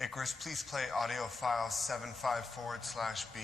Icarus, please play audio file 75 forward slash B.